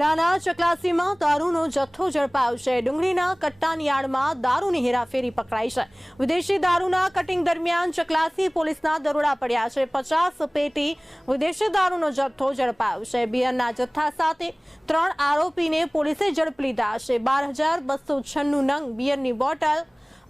રાના ચકલાસીમાં દારૂનો જથ્થો ઝડપાયો છે ડુંગળીના કટ્ટાની યાર્ડમાં દારૂની હેરાફેરી પકડાઈ છે. વિદેશી દારૂના કટિંગ દરમિયાન ચકલાસી પોલીસના દરોડા પડ્યા છે. પચાસ પેટી વિદેશી દારૂનો જથ્થો ઝડપાયો છે બિયરના જથ્થા સાથે ત્રણ આરોપીને પોલીસે ઝડપી લીધા છે. બાર હજાર બસો છન્નું નંગ બિયરની બોટલ,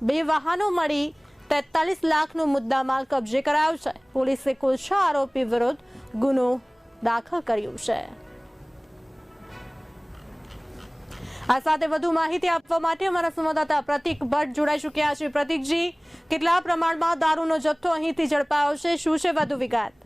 બે વાહનો મળી તેતાલીસ લાખનો મુદ્દામાલ કબજે કરાયો છે. પોલીસે કુલ છ આરોપી વિરુદ્ધ ગુનો દાખલ કર્યો છે. આ સાથે વધુ માહિતી આપવા માટે અમારા સંવાદદાતા પ્રતિક ભટ્ટ જોડાઈ ચૂક્યા છે. પ્રતિકજી, કેટલા પ્રમાણમાં દારૂનો જથ્થો અહીંથી ઝડપાયો છે શું છે વધુ વિગત?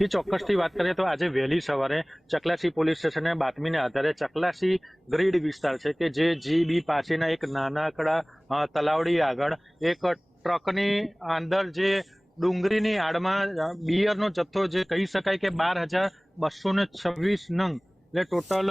એ ચોક્કસથી વાત કરીએ તો આજે વહેલી સવારે ચકલાસી પોલીસ સ્ટેશને બાતમીને આધારે ચકલાસી ગ્રીડ વિસ્તાર છે કે જે જીબી પાસેના એક નાનકડા તલાવડી આગળ એક ટ્રકની અંદર જે ડુંગળીની આડમાં બિયરનો જથ્થો જે કહી શકાય કે બાર હજાર બસો ને છવ્વીસ નંગ, એટલે ટોટલ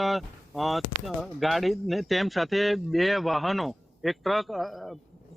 ગાડી તેમ સાથે બે વાહનો, એક ટ્રક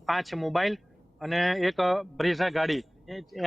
પાંચ મોબાઈલ અને એક બ્રેઝા ગાડી.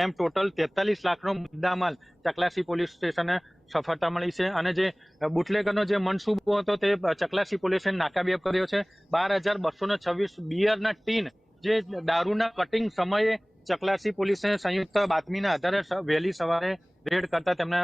એમ ટોટલ તેતાલીસ લાખનો મુદ્દામાલ ચકલાસી પોલીસ સ્ટેશને સફળતા મળી છે અને જે બુટલેગરનો જે મનસૂબો હતો તે ચકલાસી પોલીસે નાકાબેબ કર્યો છે. બાર હજાર બસો ને છવ્વીસ બિયરના ટીન જે દારૂના કટિંગ સમયે ચકલાસી પોલીસે સંયુક્ત બાતમીના આધારે વહેલી સવારે રેડ કરતા તેમને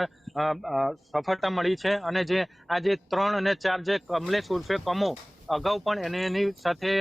સફળતા મળી છે. અને જે, આ જે ત્રણ અને ચાર જે કમલેશ ઉર્ફે કમો, અગાઉ પણ એને એની સાથે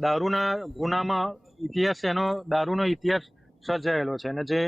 દારૂના ગુનામાં ઇતિહાસ, એનો દારૂનો ઇતિહાસ સર્જાયેલો છે. અને જે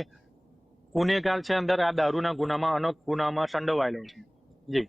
ગુનેગાર છે અંદર, આ દારૂના ગુનામાં, અનેક ગુનામાં સંડોવાયેલો છે. જી.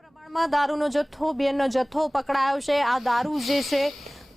પ્રમાણમાં દારૂનો જથ્થો, બેનનો જથ્થો પકડાયો છે. આ દારૂ જે છે,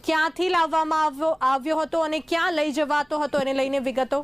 ક્યાંથી લાવવામાં આવ્યો આવ્યો હતો અને ક્યાં લઈ જવાતો હતો, એને લઈને વિગતો?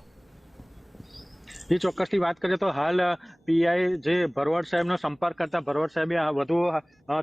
એ ચોક્કસથી વાત કરીએ તો હાલ પીઆઈ જે ભરવાડ સાહેબનો સંપર્ક કરતા ભરવાડ સાહેબે વધુ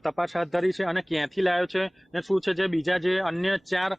તપાસ હાથ ધરી છે અને ક્યાંથી લાવ્યો છે ને શું છે જે બીજા જે અન્ય ચાર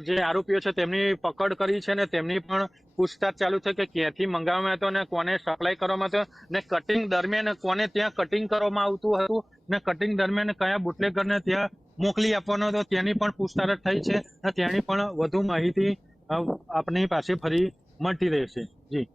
જે આરોપીઓ છે તેમની પકડ કરી છે ને તેમની પણ પૂછતાછ ચાલુ છે કે ક્યાંથી મંગાવવામાં હતો ને કોને સપ્લાય કરવામાં હતો ને કટિંગ દરમિયાન કોને ત્યાં કટિંગ કરવામાં આવતું હતું ને કટિંગ દરમિયાન કયા બુટલેગરને ત્યાં મોકલી આપવાનો હતો તેની પણ પૂછતાછ થઈ છે અને તેની પણ વધુ માહિતી આપની પાસે ફરી મળતી રહેશે. જી.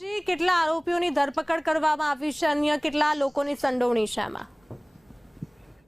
જી, કેટલા આરોપીઓની ધરપકડ કરવામાં આવી છે? અન્ય કેટલા લોકોની સંડોવણી છે આમાં?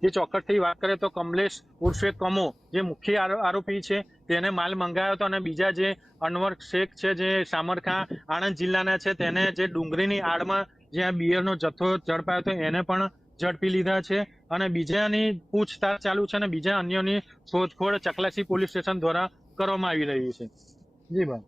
જે ચોક્કસથી વાત કરીએ તો કમલેશ ઉર્ફે કમો જે મુખ્ય આરોપી છે, તેને માલ મંગાવ્યો હતો અને બીજા જે અનવર શેખ છે, જે સામરખા આણંદ જિલ્લાના છે, તેને જે ડુંગળીની આડમાં જ્યાં બિયરનો જથ્થો ઝડપાયો હતો એને પણ ઝડપી લીધા છે અને બીજાની પૂછતાછ ચાલુ છે અને બીજા અન્યોની શોધખોળ ચકલાસી પોલીસ સ્ટેશન દ્વારા કરવામાં આવી રહી છે. જી બા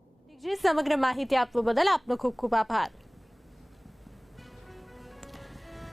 જી, સમગ્ર માહિતી આપવા બદલ આપનો ખૂબ ખૂબ આભાર.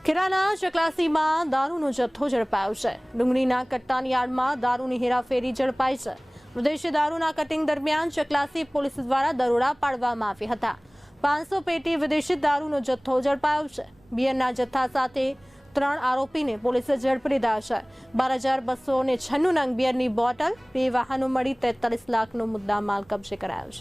ખેરાના ચકલાસીમાં દારૂનો જથ્થો ઝડપાયો છે. ડુંગળીના કટ્ટાની યાર્ડમાં દારૂની હેરાફેરી ઝડપાઈ છે. વિદેશી દારૂના કટિંગ દરમિયાન ચકલાસી પોલીસ દ્વારા દરોડા પાડવામાં આવ્યા હતા. પાંચસો પેટી વિદેશી દારૂનો જથ્થો ઝડપાયો છે. બિયરના જથ્થા સાથે ત્રણ આરોપીને પોલીસે ઝડપી લીધા છે. બાર હજાર બસો ને છન્નું નંગ બિયરની બોટલ, બે વાહનો મળી તેતાલીસ લાખનો મુદ્દા માલ કબજે કરાયો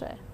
છે.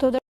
તો